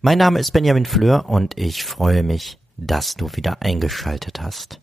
Mein Name ist Benjamin Fleur und ich freue mich, dass du wieder eingeschaltet hast.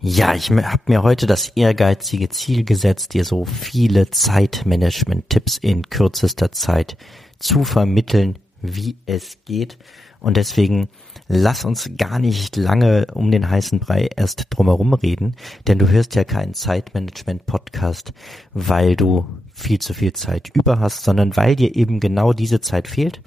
Ja, ich habe mir heute das ehrgeizige Ziel gesetzt, dir so viele Zeitmanagement-Tipps in kürzester Zeit zu vermitteln, wie es geht. Und deswegen lass uns gar nicht lange um den heißen Brei erst drumherum reden, denn du hörst ja keinen Zeitmanagement-Podcast, weil du viel zu viel Zeit über hast, sondern weil dir eben genau diese Zeit fehlt.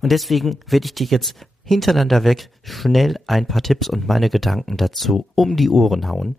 Und deswegen werde ich dir jetzt hintereinander weg schnell ein paar Tipps und meine Gedanken dazu um die Ohren hauen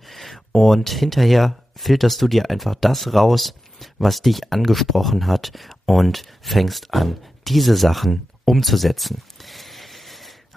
und hinterher filterst du dir einfach das raus, was dich angesprochen hat und fängst an, diese Sachen umzusetzen.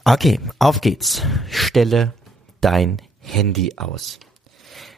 Okay, auf geht's. Stelle dein Handy aus.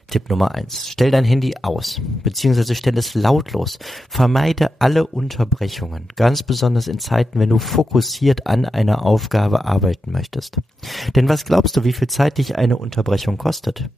Tipp Nummer eins: Stell dein Handy aus, beziehungsweise stell es lautlos. Vermeide alle Unterbrechungen, ganz besonders in Zeiten, wenn du fokussiert an einer Aufgabe arbeiten möchtest. Denn was glaubst du, wie viel Zeit dich eine Unterbrechung kostet?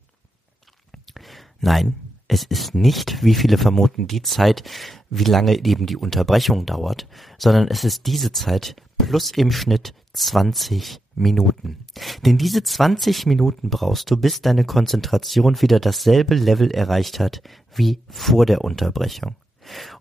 Nein, es ist nicht, wie viele vermuten, die Zeit, wie lange eben die Unterbrechung dauert, sondern es ist diese Zeit plus im Schnitt 20 Minuten. Denn diese 20 Minuten brauchst du, bis deine Konzentration wieder dasselbe Level erreicht hat wie vor der Unterbrechung.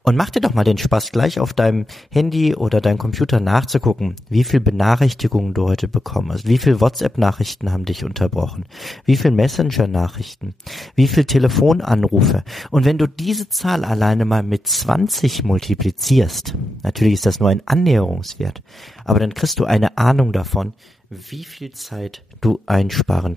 Und mach dir doch mal den Spaß, gleich auf deinem Handy oder deinem Computer nachzugucken, wie viel Benachrichtigungen du heute bekommen hast, wie viel WhatsApp-Nachrichten haben dich unterbrochen, wie viel Messenger-Nachrichten, wie viel Telefonanrufe. Und wenn du diese Zahl alleine mal mit 20 multiplizierst, natürlich ist das nur ein Annäherungswert, aber dann kriegst du eine Ahnung davon, wie viel Zeit du einsparen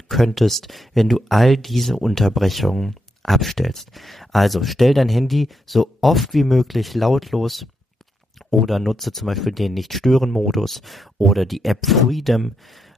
könntest, wenn du all diese Unterbrechungen abstellst. Also stell dein Handy so oft wie möglich lautlos oder nutze zum Beispiel den Nicht-Stören-Modus oder die App Freedom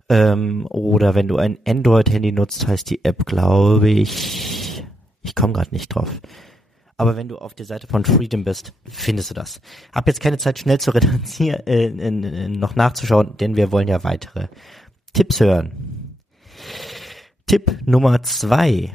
ähm, oder wenn du ein Android-Handy nutzt, heißt die App, glaube ich, ich komme gerade nicht drauf. Aber wenn du auf der Seite von Freedom bist, findest du das. Hab jetzt keine Zeit, schnell zu reduzieren, äh, äh, noch nachzuschauen, denn wir wollen ja weitere Tipps hören. Tipp Nummer zwei.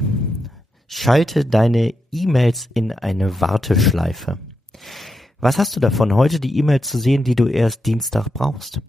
Schalte deine E-Mails in eine Warteschleife. Was hast du davon, heute die E-Mails zu sehen, die du erst Dienstag brauchst?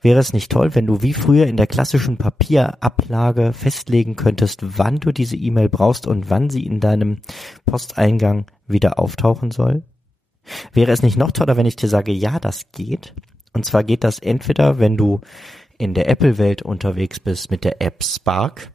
Wäre es nicht toll, wenn du wie früher in der klassischen Papierablage festlegen könntest, wann du diese E-Mail brauchst und wann sie in deinem Posteingang wieder auftauchen soll? Wäre es nicht noch toller, wenn ich dir sage, ja, das geht? Und zwar geht das entweder, wenn du in der Apple-Welt unterwegs bist mit der App Spark,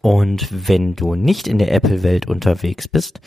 und wenn du nicht in der Apple-Welt unterwegs bist,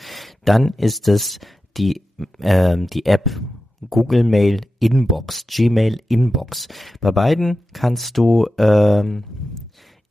dann ist es die, äh, die App Google Mail Inbox, Gmail Inbox. Bei beiden kannst du ähm,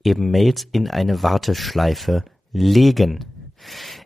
eben Mails in eine Warteschleife legen.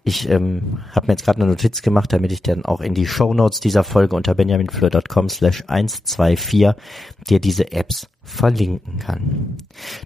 Ich ähm, habe mir jetzt gerade eine Notiz gemacht, damit ich dann auch in die Show Notes dieser Folge unter benjaminfleur.com slash 124 dir diese Apps verlinken kann.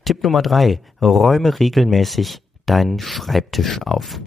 Tipp Nummer drei, räume regelmäßig deinen Schreibtisch auf.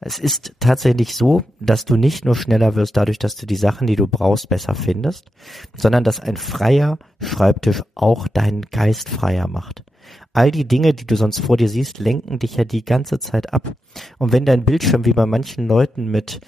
Es ist tatsächlich so, dass du nicht nur schneller wirst dadurch, dass du die Sachen, die du brauchst, besser findest, sondern dass ein freier Schreibtisch auch deinen Geist freier macht. All die Dinge, die du sonst vor dir siehst, lenken dich ja die ganze Zeit ab. Und wenn dein Bildschirm wie bei manchen Leuten mit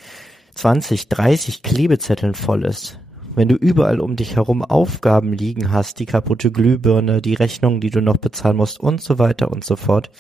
20, 30 Klebezetteln voll ist, wenn du überall um dich herum Aufgaben liegen hast, die kaputte Glühbirne, die Rechnungen, die du noch bezahlen musst und so weiter und so fort,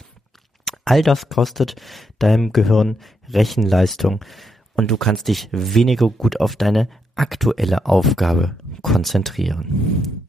all das kostet deinem Gehirn Rechenleistung und du kannst dich weniger gut auf deine aktuelle Aufgabe konzentrieren.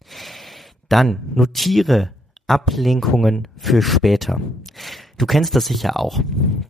Dann notiere Ablenkungen für später. Du kennst das sicher auch.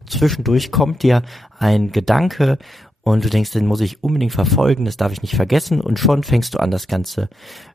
Zwischendurch kommt dir ein Gedanke und du denkst, den muss ich unbedingt verfolgen, das darf ich nicht vergessen und schon fängst du an, das Ganze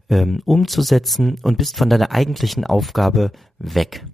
ähm, umzusetzen und bist von deiner eigentlichen Aufgabe weg.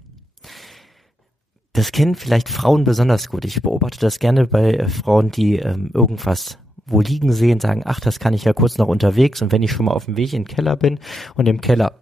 Das kennen vielleicht Frauen besonders gut. Ich beobachte das gerne bei äh, Frauen, die ähm, irgendwas wo liegen sehen, sagen, ach, das kann ich ja kurz noch unterwegs und wenn ich schon mal auf dem Weg in den Keller bin und im Keller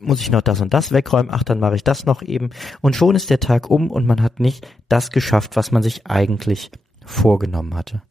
muss ich noch das und das wegräumen, ach, dann mache ich das noch eben. Und schon ist der Tag um und man hat nicht das geschafft, was man sich eigentlich vorgenommen hatte.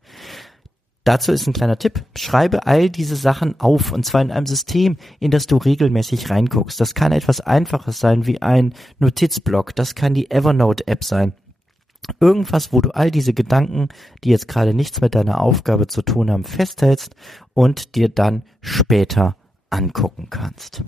Dazu ist ein kleiner Tipp. Schreibe all diese Sachen auf und zwar in einem System, in das du regelmäßig reinguckst. Das kann etwas einfaches sein wie ein Notizblock. Das kann die Evernote App sein. Irgendwas, wo du all diese Gedanken, die jetzt gerade nichts mit deiner Aufgabe zu tun haben, festhältst und dir dann später angucken kannst.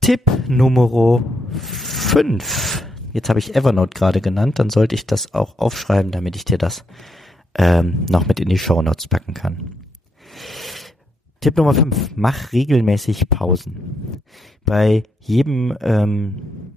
Tipp Nummer 5. Jetzt habe ich Evernote gerade genannt, dann sollte ich das auch aufschreiben, damit ich dir das ähm, noch mit in die Show Notes packen kann. Tipp Nummer 5. Mach regelmäßig Pausen. Bei jedem ähm,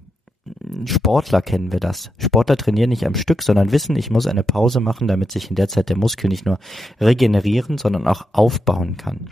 Sportler kennen wir das. Sportler trainieren nicht am Stück, sondern wissen, ich muss eine Pause machen, damit sich in der Zeit der Muskel nicht nur regenerieren, sondern auch aufbauen kann.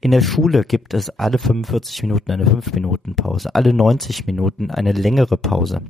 In der Schule gibt es alle 45 Minuten eine 5 Minuten Pause, alle 90 Minuten eine längere Pause.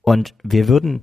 Und wir würden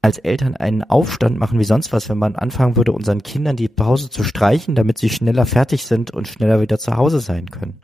als Eltern einen Aufstand machen wie sonst was, wenn man anfangen würde, unseren Kindern die Pause zu streichen, damit sie schneller fertig sind und schneller wieder zu Hause sein können.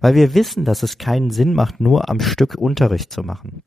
Weil wir wissen, dass es keinen Sinn macht, nur am Stück Unterricht zu machen.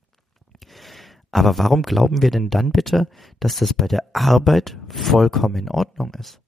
Aber warum glauben wir denn dann bitte, dass das bei der Arbeit vollkommen in Ordnung ist?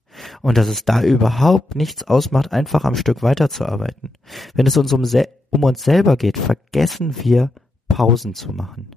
Und dass es da überhaupt nichts ausmacht, einfach am Stück weiterzuarbeiten. Wenn es uns um, um uns selber geht, vergessen wir Pausen zu machen.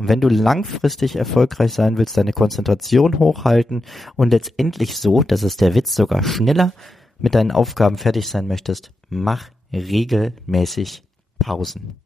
Und wenn du langfristig erfolgreich sein willst, deine Konzentration hochhalten und letztendlich so, dass es der Witz sogar schneller mit deinen Aufgaben fertig sein möchtest, mach regelmäßig Pausen.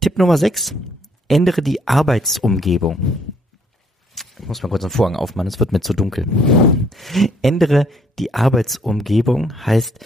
Tipp Nummer 6. Ändere die Arbeitsumgebung. Ich muss mal kurz einen Vorhang aufmachen, es wird mir zu dunkel. Ändere die Arbeitsumgebung heißt,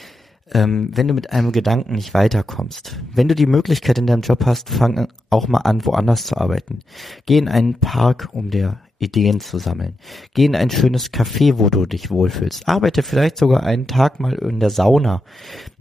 ähm, wenn du mit einem Gedanken nicht weiterkommst, wenn du die Möglichkeit in deinem Job hast, fang auch mal an, woanders zu arbeiten. Geh in einen Park, um dir Ideen zu sammeln. Geh in ein schönes Café, wo du dich wohlfühlst. Arbeite vielleicht sogar einen Tag mal in der Sauna.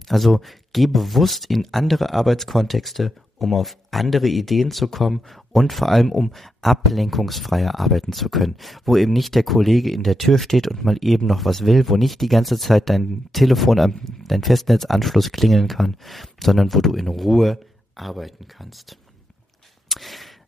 Also geh bewusst in andere Arbeitskontexte, um auf andere Ideen zu kommen und vor allem um ablenkungsfreier arbeiten zu können, wo eben nicht der Kollege in der Tür steht und mal eben noch was will, wo nicht die ganze Zeit dein Telefon, dein Festnetzanschluss klingeln kann, sondern wo du in Ruhe arbeiten kannst.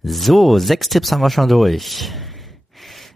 So, sechs Tipps haben wir schon durch.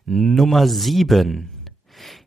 Nummer sieben.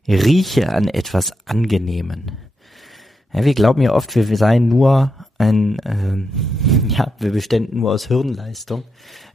Rieche an etwas Angenehmen. Ja, wir glauben ja oft, wir seien nur ein, ähm, ja, wir beständen nur aus Hirnleistung.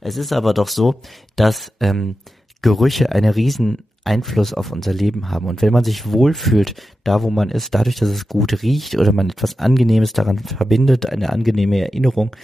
Es ist aber doch so, dass ähm, Gerüche einen riesen Einfluss auf unser Leben haben. Und wenn man sich wohlfühlt, da wo man ist, dadurch, dass es gut riecht oder man etwas Angenehmes daran verbindet, eine angenehme Erinnerung,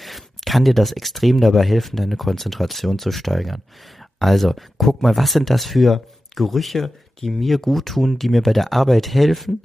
kann dir das extrem dabei helfen, deine Konzentration zu steigern. Also, guck mal, was sind das für Gerüche, die mir gut tun, die mir bei der Arbeit helfen.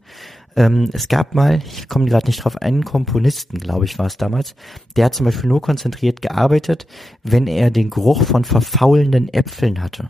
Ähm, es gab mal, ich komme gerade nicht drauf, einen Komponisten, glaube ich, war es damals, der hat zum Beispiel nur konzentriert gearbeitet, wenn er den Geruch von verfaulenden Äpfeln hatte.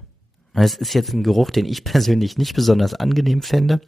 Es ist jetzt ein Geruch, den ich persönlich nicht besonders angenehm fände,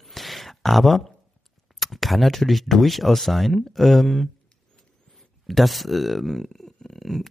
aber kann natürlich durchaus sein, ähm, dass ähm,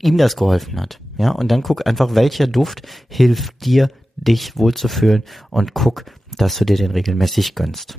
ihm das geholfen hat. Ja, und dann guck einfach, welcher Duft hilft dir, dich wohlzufühlen und guck, dass du dir den regelmäßig gönnst.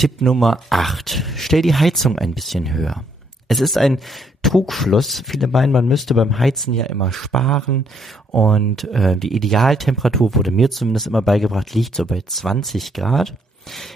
Tipp Nummer 8. Stell die Heizung ein bisschen höher. Es ist ein Trugschluss. Viele meinen, man müsste beim Heizen ja immer sparen und äh, die Idealtemperatur wurde mir zumindest immer beigebracht, liegt so bei 20 Grad.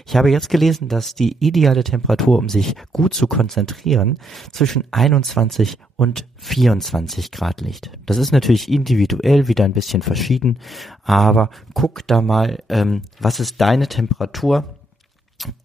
Ich habe jetzt gelesen, dass die ideale Temperatur, um sich gut zu konzentrieren, zwischen 21 und 24 Grad liegt. Das ist natürlich individuell wieder ein bisschen verschieden, aber guck da mal, ähm, was ist deine Temperatur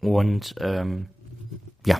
und ähm, ja,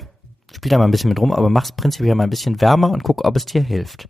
spiel da mal ein bisschen mit rum, aber mach's prinzipiell mal ein bisschen wärmer und guck, ob es dir hilft.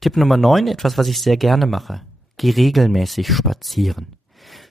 Tipp Nummer 9, etwas, was ich sehr gerne mache. Geh regelmäßig spazieren.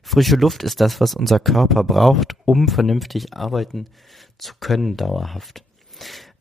Frische Luft ist das, was unser Körper braucht, um vernünftig arbeiten zu können dauerhaft.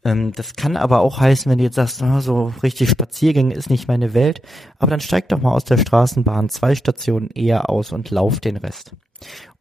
Ähm, das kann aber auch heißen, wenn du jetzt sagst, oh, so richtig Spaziergänge ist nicht meine Welt, aber dann steig doch mal aus der Straßenbahn zwei Stationen eher aus und lauf den Rest.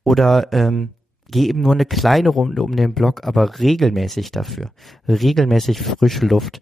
Oder ähm, geh eben nur eine kleine Runde um den Block, aber regelmäßig dafür. Regelmäßig frische Luft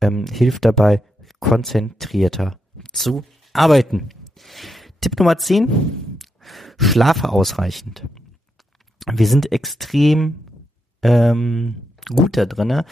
ähm, hilft dabei, konzentrierter zu arbeiten. Tipp Nummer 10, Schlafe ausreichend. Wir sind extrem ähm, gut da drinne,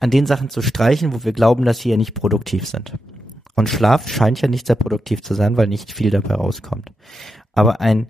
an den Sachen zu streichen, wo wir glauben, dass sie ja nicht produktiv sind. Und Schlaf scheint ja nicht sehr produktiv zu sein, weil nicht viel dabei rauskommt. Aber ein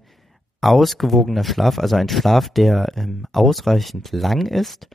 ausgewogener Schlaf, also ein Schlaf, der ähm, ausreichend lang ist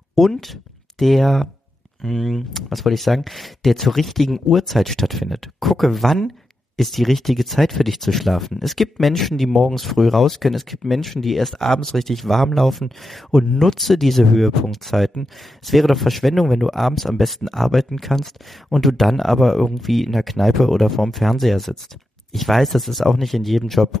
und der, mh, hm, was wollte ich sagen, der zur richtigen Uhrzeit stattfindet. Gucke, wann ist die richtige Zeit für dich zu schlafen. Es gibt Menschen, die morgens früh raus können. Es gibt Menschen, die erst abends richtig warm laufen und nutze diese Höhepunktzeiten. Es wäre doch Verschwendung, wenn du abends am besten arbeiten kannst und du dann aber irgendwie in der Kneipe oder vorm Fernseher sitzt. Ich weiß, das ist auch nicht in jedem Job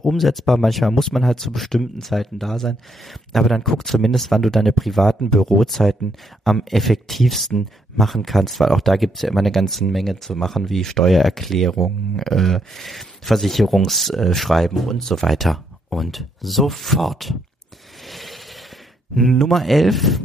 umsetzbar. Manchmal muss man halt zu bestimmten Zeiten da sein. Aber dann guck zumindest, wann du deine privaten Bürozeiten am effektivsten machen kannst, weil auch da gibt's ja immer eine ganze Menge zu machen, wie Steuererklärungen, äh, Versicherungsschreiben und so weiter und so fort. Nummer 11.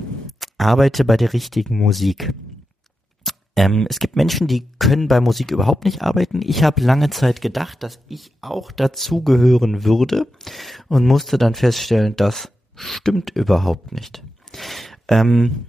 Arbeite bei der richtigen Musik. Ähm, es gibt Menschen, die können bei Musik überhaupt nicht arbeiten. Ich habe lange Zeit gedacht, dass ich auch dazugehören würde und musste dann feststellen, das stimmt überhaupt nicht. Ähm,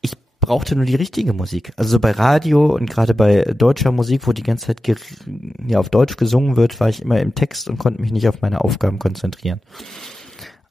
ich brauchte nur die richtige Musik. Also bei Radio und gerade bei deutscher Musik, wo die ganze Zeit ja, auf Deutsch gesungen wird, war ich immer im Text und konnte mich nicht auf meine Aufgaben konzentrieren.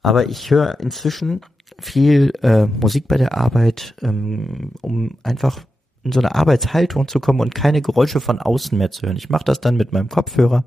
Aber ich höre inzwischen viel äh, Musik bei der Arbeit, ähm, um einfach in so eine Arbeitshaltung zu kommen und keine Geräusche von außen mehr zu hören. Ich mache das dann mit meinem Kopfhörer,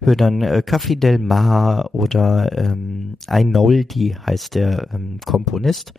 höre dann äh, Café Del Mar oder ähm, Einoldi heißt der ähm, Komponist.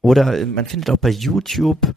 Oder äh, man findet auch bei YouTube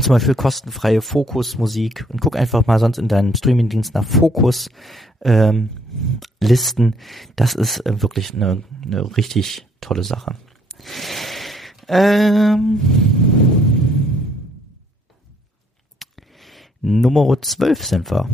zum Beispiel kostenfreie Fokusmusik und guck einfach mal sonst in deinem Streamingdienst nach Fokus ähm, Listen. Das ist äh, wirklich eine, eine richtig tolle Sache. Ähm Nummer 12 sind wir.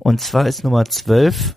Und zwar ist Nummer 12,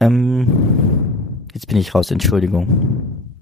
ähm, jetzt bin ich raus, Entschuldigung.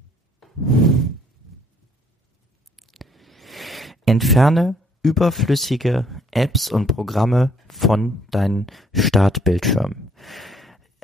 Entferne überflüssige Apps und Programme von deinen Startbildschirmen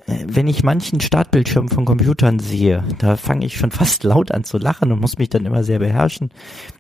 wenn ich manchen Startbildschirm von Computern sehe, da fange ich schon fast laut an zu lachen und muss mich dann immer sehr beherrschen.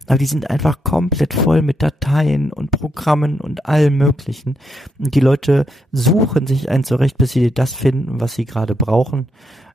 Aber die sind einfach komplett voll mit Dateien und Programmen und allem Möglichen. Und die Leute suchen sich ein zurecht, bis sie das finden, was sie gerade brauchen.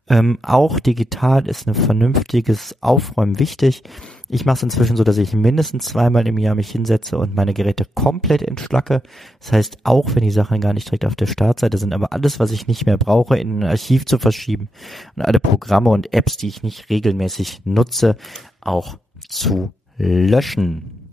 Ähm, auch digital ist ein vernünftiges Aufräumen wichtig. Ich mache es inzwischen so, dass ich mindestens zweimal im Jahr mich hinsetze und meine Geräte komplett entschlacke. Das heißt, auch wenn die Sachen gar nicht direkt auf der Startseite sind, aber alles, was ich nicht mehr brauche, in ein Archiv zu verschieben und alle Programme und Apps, die ich nicht regelmäßig nutze, auch zu löschen.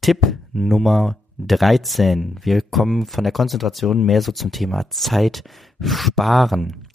Tipp Nummer 13. Wir kommen von der Konzentration mehr so zum Thema Zeit sparen.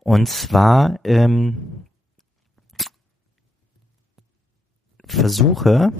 Und zwar ähm, versuche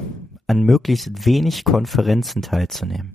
an möglichst wenig Konferenzen teilzunehmen.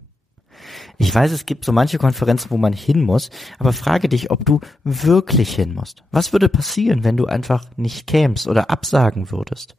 Ich weiß, es gibt so manche Konferenzen, wo man hin muss, aber frage dich, ob du wirklich hin musst. Was würde passieren, wenn du einfach nicht kämst oder absagen würdest?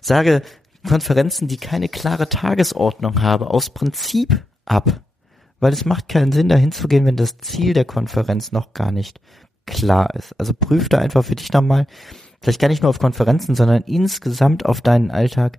Sage Konferenzen, die keine klare Tagesordnung haben, aus Prinzip ab. Weil es macht keinen Sinn, dahin zu gehen, wenn das Ziel der Konferenz noch gar nicht klar ist. Also prüf da einfach für dich nochmal, vielleicht gar nicht nur auf Konferenzen, sondern insgesamt auf deinen Alltag,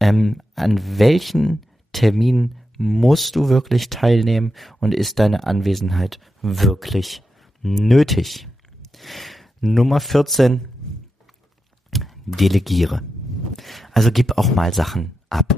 ähm, an welchen Terminen musst du wirklich teilnehmen und ist deine Anwesenheit wirklich nötig? Nummer 14. Delegiere. Also gib auch mal Sachen ab.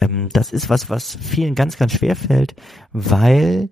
Ähm, das ist was, was vielen ganz, ganz schwer fällt, weil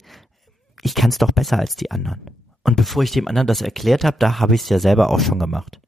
ich kann es doch besser als die anderen. Und bevor ich dem anderen das erklärt habe, da habe ich es ja selber auch schon gemacht.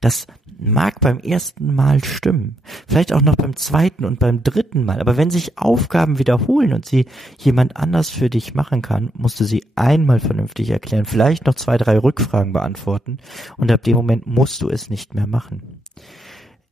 Das mag beim ersten Mal stimmen, vielleicht auch noch beim zweiten und beim dritten Mal, aber wenn sich Aufgaben wiederholen und sie jemand anders für dich machen kann, musst du sie einmal vernünftig erklären, vielleicht noch zwei, drei Rückfragen beantworten und ab dem Moment musst du es nicht mehr machen.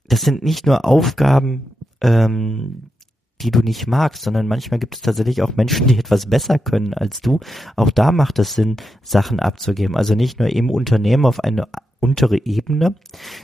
Das sind nicht nur Aufgaben, ähm, die du nicht magst, sondern manchmal gibt es tatsächlich auch Menschen, die etwas besser können als du. Auch da macht es Sinn, Sachen abzugeben. Also nicht nur im Unternehmen auf eine untere Ebene,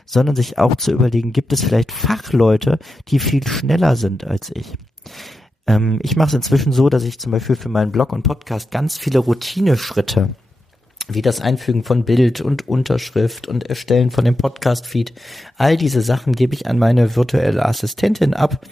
sondern sich auch zu überlegen, gibt es vielleicht Fachleute, die viel schneller sind als ich. Ähm, ich mache es inzwischen so, dass ich zum Beispiel für meinen Blog und Podcast ganz viele Routineschritte wie das Einfügen von Bild und Unterschrift und Erstellen von dem Podcast-Feed. All diese Sachen gebe ich an meine virtuelle Assistentin ab.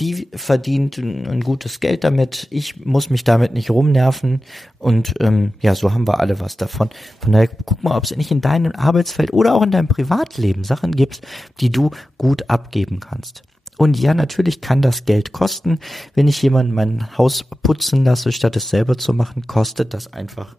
Die verdient ein, gutes Geld damit. Ich muss mich damit nicht rumnerven. Und ähm, ja, so haben wir alle was davon. Von daher guck mal, ob es nicht in deinem Arbeitsfeld oder auch in deinem Privatleben Sachen gibt, die du gut abgeben kannst. Und ja, natürlich kann das Geld kosten. Wenn ich jemanden mein Haus putzen lasse, statt es selber zu machen, kostet das einfach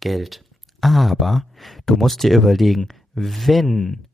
Geld. Aber du musst dir überlegen, wenn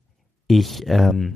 ich ähm,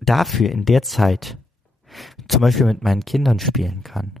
dafür in der Zeit zum Beispiel mit meinen Kindern spielen kann,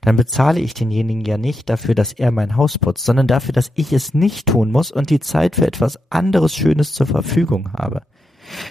dann bezahle ich denjenigen ja nicht dafür, dass er mein Haus putzt, sondern dafür, dass ich es nicht tun muss und die Zeit für etwas anderes Schönes zur Verfügung habe.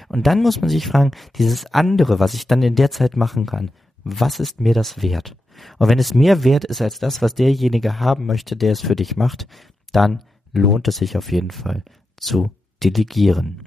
Und dann muss man sich fragen, dieses andere, was ich dann in der Zeit machen kann, was ist mir das wert? Und wenn es mehr wert ist als das, was derjenige haben möchte, der es für dich macht, dann lohnt es sich auf jeden Fall zu delegieren.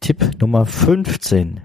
Tipp Nummer 15.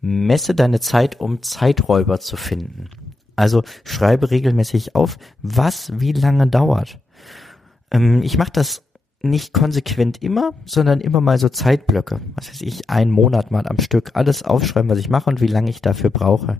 Messe deine Zeit, um Zeiträuber zu finden. Also schreibe regelmäßig auf, was wie lange dauert. Ähm, ich mache das nicht konsequent immer, sondern immer mal so Zeitblöcke. Was weiß ich, einen Monat mal am Stück alles aufschreiben, was ich mache und wie lange ich dafür brauche.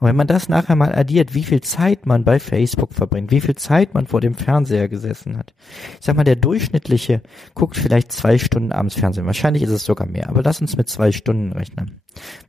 Und wenn man das nachher mal addiert, wie viel Zeit man bei Facebook verbringt, wie viel Zeit man vor dem Fernseher gesessen hat. Ich sag mal, der durchschnittliche guckt vielleicht zwei Stunden abends Fernsehen. Wahrscheinlich ist es sogar mehr, aber lass uns mit zwei Stunden rechnen.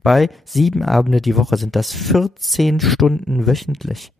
Bei sieben Abende die Woche sind das 14 Stunden wöchentlich.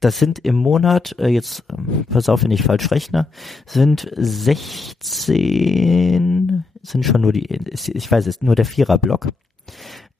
Das sind im Monat, äh, jetzt ähm, pass auf, wenn ich falsch rechne, sind 16, sind schon nur die, ich weiß es, nur der Viererblock,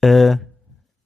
äh,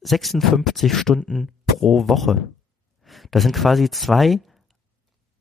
56 Stunden pro Woche. Das sind quasi zwei,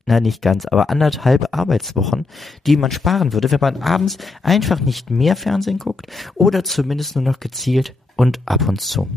na nicht ganz, aber anderthalb Arbeitswochen, die man sparen würde, wenn man abends einfach nicht mehr Fernsehen guckt oder zumindest nur noch gezielt und ab und zu.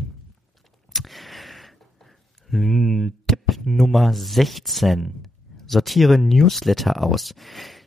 Tipp Nummer 16. Sortiere Newsletter aus.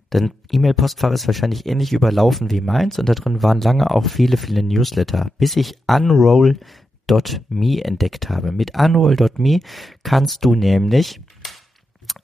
Dein E-Mail-Postfach ist wahrscheinlich ähnlich überlaufen wie meins und da drin waren lange auch viele, viele Newsletter, bis ich Unroll.me entdeckt habe. Mit Unroll.me kannst du nämlich,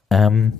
ähm,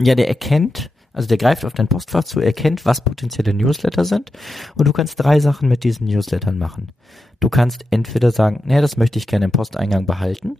ja, der erkennt, also der greift auf dein Postfach zu, erkennt, was potenzielle Newsletter sind und du kannst drei Sachen mit diesen Newslettern machen. Du kannst entweder sagen, naja, das möchte ich gerne im Posteingang behalten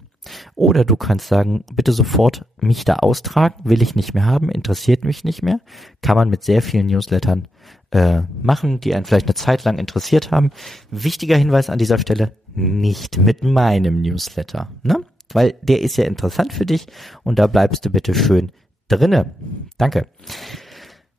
oder du kannst sagen, bitte sofort mich da austragen, will ich nicht mehr haben, interessiert mich nicht mehr. Kann man mit sehr vielen Newslettern äh, machen, die einen vielleicht eine Zeit lang interessiert haben. Wichtiger Hinweis an dieser Stelle, nicht mit meinem Newsletter, ne? Weil der ist ja interessant für dich und da bleibst du bitte schön drinne. Danke.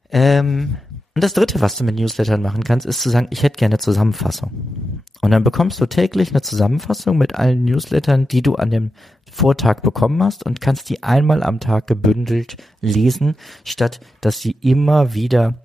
Ähm, und das dritte, was du mit Newslettern machen kannst, ist zu sagen, ich hätte gerne Zusammenfassung. Und dann bekommst du täglich eine Zusammenfassung mit allen Newslettern, die du an dem Vortag bekommen hast und kannst die einmal am Tag gebündelt lesen, statt dass sie immer wieder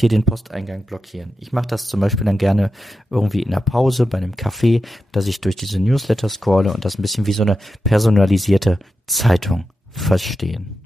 dir den Posteingang blockieren. Ich mache das zum Beispiel dann gerne irgendwie in der Pause bei einem Kaffee, dass ich durch diese Newsletter scrolle und das ein bisschen wie so eine personalisierte Zeitung verstehen.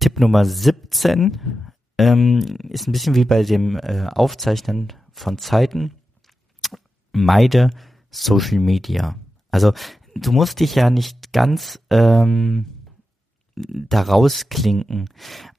Tipp Nummer 17 ähm, ist ein bisschen wie bei dem äh, Aufzeichnen von Zeiten. Meide Social Media. Also du musst dich ja nicht ganz ähm, da rausklinken.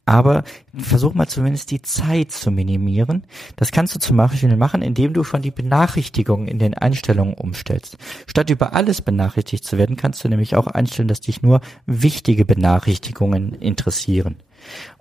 Aber versuch mal zumindest die Zeit zu minimieren. Das kannst du zum Beispiel machen, indem du schon die Benachrichtigungen in den Einstellungen umstellst. Statt über alles benachrichtigt zu werden, kannst du nämlich auch einstellen, dass dich nur wichtige Benachrichtigungen interessieren.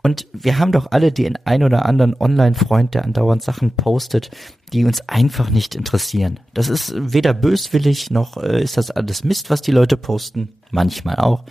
Und wir haben doch alle den ein oder anderen Online-Freund, der andauernd Sachen postet, die uns einfach nicht interessieren. Das ist weder böswillig noch äh, ist das alles Mist, was die Leute posten. Manchmal auch.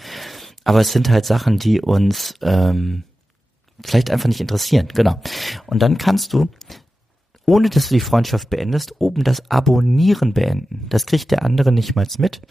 Aber es sind halt Sachen, die uns ähm, vielleicht einfach nicht interessieren. Genau. Und dann kannst du, ohne dass du die Freundschaft beendest, oben das Abonnieren beenden. Das kriegt der andere nicht mal mit,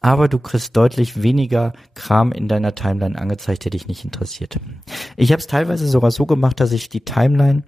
aber du kriegst deutlich weniger Kram in deiner Timeline angezeigt, der dich nicht interessiert. Ich habe es teilweise sogar so gemacht, dass ich die Timeline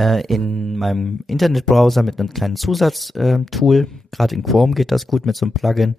äh, in meinem Internetbrowser mit einem kleinen Zusatztool, äh, gerade in Chrome geht das gut mit so einem Plugin,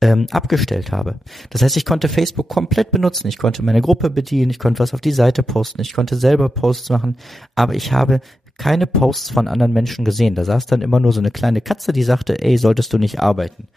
ähm, abgestellt habe. Das heißt, ich konnte Facebook komplett benutzen. Ich konnte meine Gruppe bedienen, ich konnte was auf die Seite posten, ich konnte selber Posts machen, aber ich habe keine Posts von anderen Menschen gesehen. Da saß dann immer nur so eine kleine Katze, die sagte, ey, solltest du nicht arbeiten?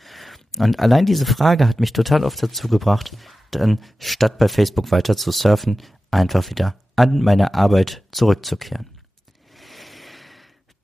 Und allein diese Frage hat mich total oft dazu gebracht, dann statt bei Facebook weiter zu surfen, einfach wieder an meine Arbeit zurückzukehren.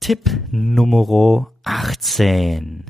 Tipp Nummer 18.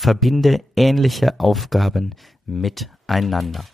Verbinde ähnliche Aufgaben miteinander.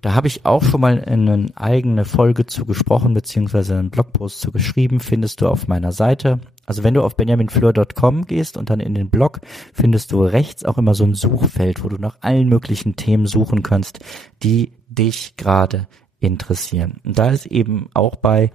Da habe ich auch schon mal eine eigene Folge zu gesprochen, beziehungsweise einen Blogpost zu geschrieben, findest du auf meiner Seite. Also wenn du auf benjaminfleur.com gehst und dann in den Blog, findest du rechts auch immer so ein Suchfeld, wo du nach allen möglichen Themen suchen kannst, die dich gerade interessieren. Und da ist eben auch bei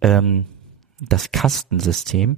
ähm, das Kastensystem,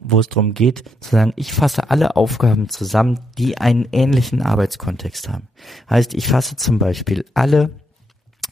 wo es darum geht, zu sagen, ich fasse alle Aufgaben zusammen, die einen ähnlichen Arbeitskontext haben. Heißt, ich fasse zum Beispiel alle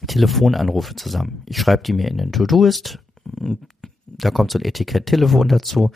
Telefonanrufe zusammen. Ich schreibe die mir in den To-Doist, da kommt so ein Etikett Telefon dazu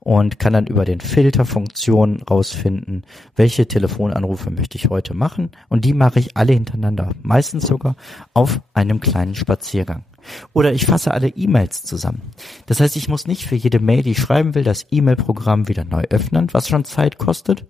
und kann dann über den Filterfunktion rausfinden, welche Telefonanrufe möchte ich heute machen und die mache ich alle hintereinander, meistens sogar auf einem kleinen Spaziergang. Oder ich fasse alle E-Mails zusammen. Das heißt, ich muss nicht für jede Mail, die ich schreiben will, das E-Mail-Programm wieder neu öffnen, was schon Zeit kostet.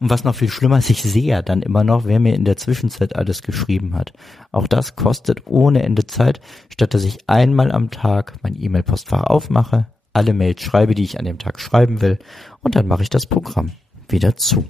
Und was noch viel schlimmer ist, ich sehe ja dann immer noch, wer mir in der Zwischenzeit alles geschrieben hat. Auch das kostet ohne Ende Zeit, statt dass ich einmal am Tag mein E-Mail-Postfach aufmache, alle Mails schreibe, die ich an dem Tag schreiben will, und dann mache ich das Programm wieder zu.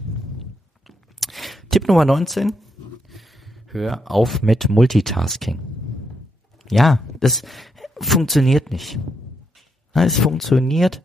Tipp Nummer 19. Hör auf mit Multitasking. Ja, das funktioniert nicht. Es funktioniert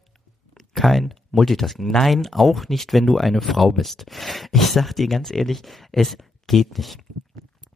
kein Multitasking. Nein, auch nicht, wenn du eine Frau bist. Ich sag dir ganz ehrlich, es geht nicht.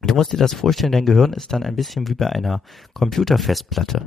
Du musst dir das vorstellen, dein Gehirn ist dann ein bisschen wie bei einer Computerfestplatte.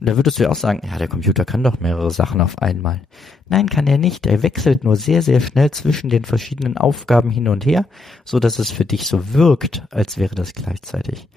Und da würdest du ja auch sagen, ja, der Computer kann doch mehrere Sachen auf einmal. Nein, kann er nicht. Er wechselt nur sehr, sehr schnell zwischen den verschiedenen Aufgaben hin und her, so dass es für dich so wirkt, als wäre das gleichzeitig.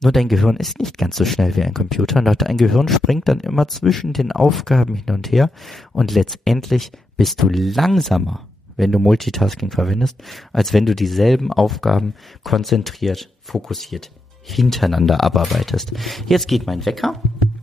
Nur dein Gehirn ist nicht ganz so schnell wie ein Computer. Und dein Gehirn springt dann immer zwischen den Aufgaben hin und her. Und letztendlich bist du langsamer, wenn du Multitasking verwendest, als wenn du dieselben Aufgaben konzentriert, fokussiert hintereinander abarbeitest. Jetzt geht mein Wecker.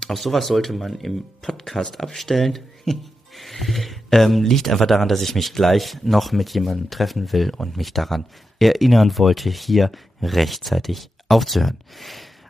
Auch sowas sollte man im Podcast abstellen. ähm, liegt einfach daran, dass ich mich gleich noch mit jemandem treffen will und mich daran erinnern wollte, hier rechtzeitig aufzuhören.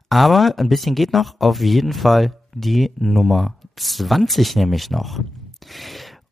Aber ein bisschen geht noch. Auf jeden Fall die Nummer 20 nämlich noch.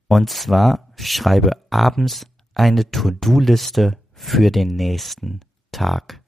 Und zwar schreibe abends eine To-Do-Liste für den nächsten Tag.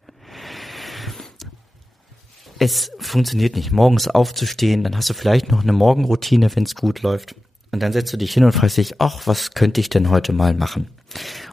Es funktioniert nicht, morgens aufzustehen, dann hast du vielleicht noch eine Morgenroutine, wenn es gut läuft. Und dann setzt du dich hin und fragst dich, ach, was könnte ich denn heute mal machen?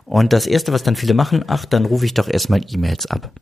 Und das erste, was dann viele machen, ach, dann rufe ich doch erstmal E-Mails ab.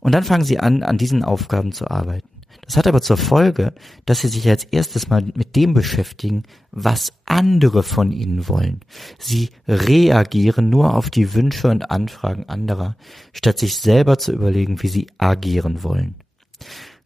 Und dann fangen sie an, an diesen Aufgaben zu arbeiten. Das hat aber zur Folge, dass sie sich als erstes mal mit dem beschäftigen, was andere von ihnen wollen. Sie reagieren nur auf die Wünsche und Anfragen anderer, statt sich selber zu überlegen, wie sie agieren wollen.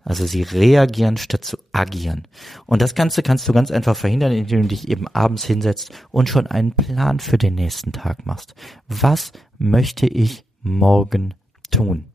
Also sie reagieren statt zu agieren. Und das Ganze kannst du ganz einfach verhindern, indem du dich eben abends hinsetzt und schon einen Plan für den nächsten Tag machst. Was möchte ich morgen tun?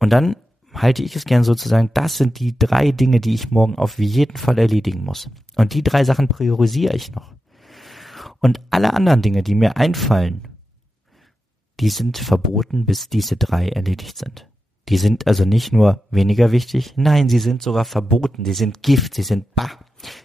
Und dann halte ich es gern sozusagen, das sind die drei Dinge, die ich morgen auf jeden Fall erledigen muss. Und die drei Sachen priorisiere ich noch. Und alle anderen Dinge, die mir einfallen, die sind verboten, bis diese drei erledigt sind. Die sind also nicht nur weniger wichtig, nein, sie sind sogar verboten, sie sind Gift, sie sind bah.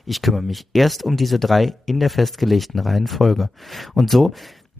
Ich kümmere mich erst um diese drei in der festgelegten Reihenfolge. Und so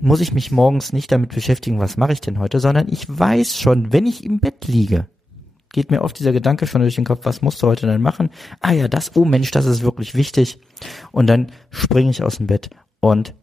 muss ich mich morgens nicht damit beschäftigen, was mache ich denn heute, sondern ich weiß schon, wenn ich im Bett liege, geht mir oft dieser Gedanke schon durch den Kopf, was musst du heute denn machen? Ah ja, das, oh Mensch, das ist wirklich wichtig. Und dann springe ich aus dem Bett und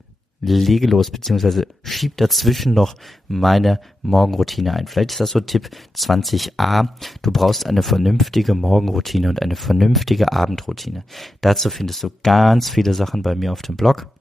lege los, beziehungsweise schieb dazwischen noch meine Morgenroutine ein. Vielleicht ist das so Tipp 20a. Du brauchst eine vernünftige Morgenroutine und eine vernünftige Abendroutine. Dazu findest du ganz viele Sachen bei mir auf dem Blog.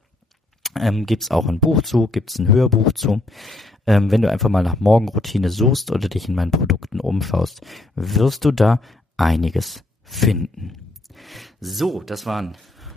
Ähm, gibt's auch ein Buch zu, gibt's ein Hörbuch zu. Ähm, wenn du einfach mal nach Morgenroutine suchst oder dich in meinen Produkten umschaust, wirst du da einiges finden. So, das waren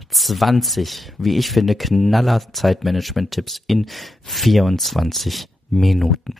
20, wie ich finde, knaller Zeitmanagement-Tipps in 24 Minuten.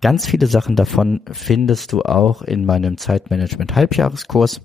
Ganz viele Sachen davon findest du auch in meinem Zeitmanagement Halbjahreskurs,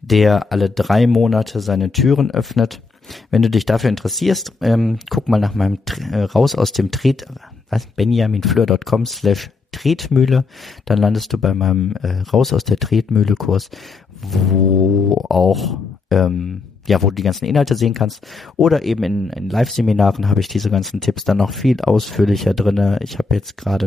der alle drei Monate seine Türen öffnet. Wenn du dich dafür interessierst, ähm, guck mal nach meinem äh, raus aus dem Tret, was benjaminfleur.com slash Tretmühle. Dann landest du bei meinem äh, Raus aus der Tretmühle Kurs, wo auch ähm, ja, wo du die ganzen Inhalte sehen kannst. Oder eben in, in Live-Seminaren habe ich diese ganzen Tipps dann noch viel ausführlicher drinne. Ich habe jetzt gerade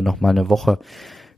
noch mal eine Woche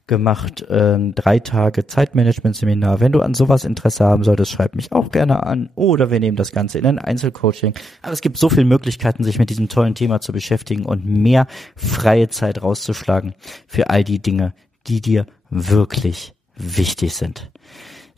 gemacht, äh, drei Tage Zeitmanagement-Seminar. Wenn du an sowas Interesse haben solltest, schreib mich auch gerne an. Oder wir nehmen das Ganze in ein Einzelcoaching. Aber es gibt so viele Möglichkeiten, sich mit diesem tollen Thema zu beschäftigen und mehr freie Zeit rauszuschlagen für all die Dinge, die dir wirklich wichtig sind.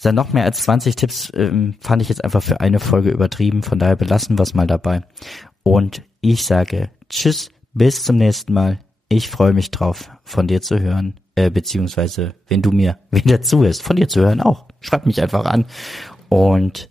Dann noch mehr als 20 Tipps ähm, fand ich jetzt einfach für eine Folge übertrieben. Von daher belassen wir es mal dabei. Und ich sage Tschüss, bis zum nächsten Mal. Ich freue mich drauf, von dir zu hören, äh, beziehungsweise wenn du mir wieder zuhörst, von dir zu hören auch. Schreib mich einfach an. Und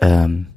ähm,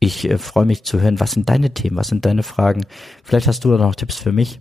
ich äh, freue mich zu hören, was sind deine Themen, was sind deine Fragen. Vielleicht hast du da noch Tipps für mich.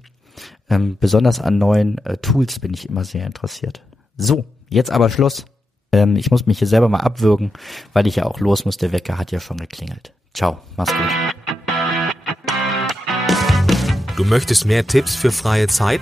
Ähm, besonders an neuen äh, Tools bin ich immer sehr interessiert. So, jetzt aber Schluss. Ähm, ich muss mich hier selber mal abwürgen, weil ich ja auch los muss. Der Wecker hat ja schon geklingelt. Ciao, mach's gut. Du möchtest mehr Tipps für freie Zeit?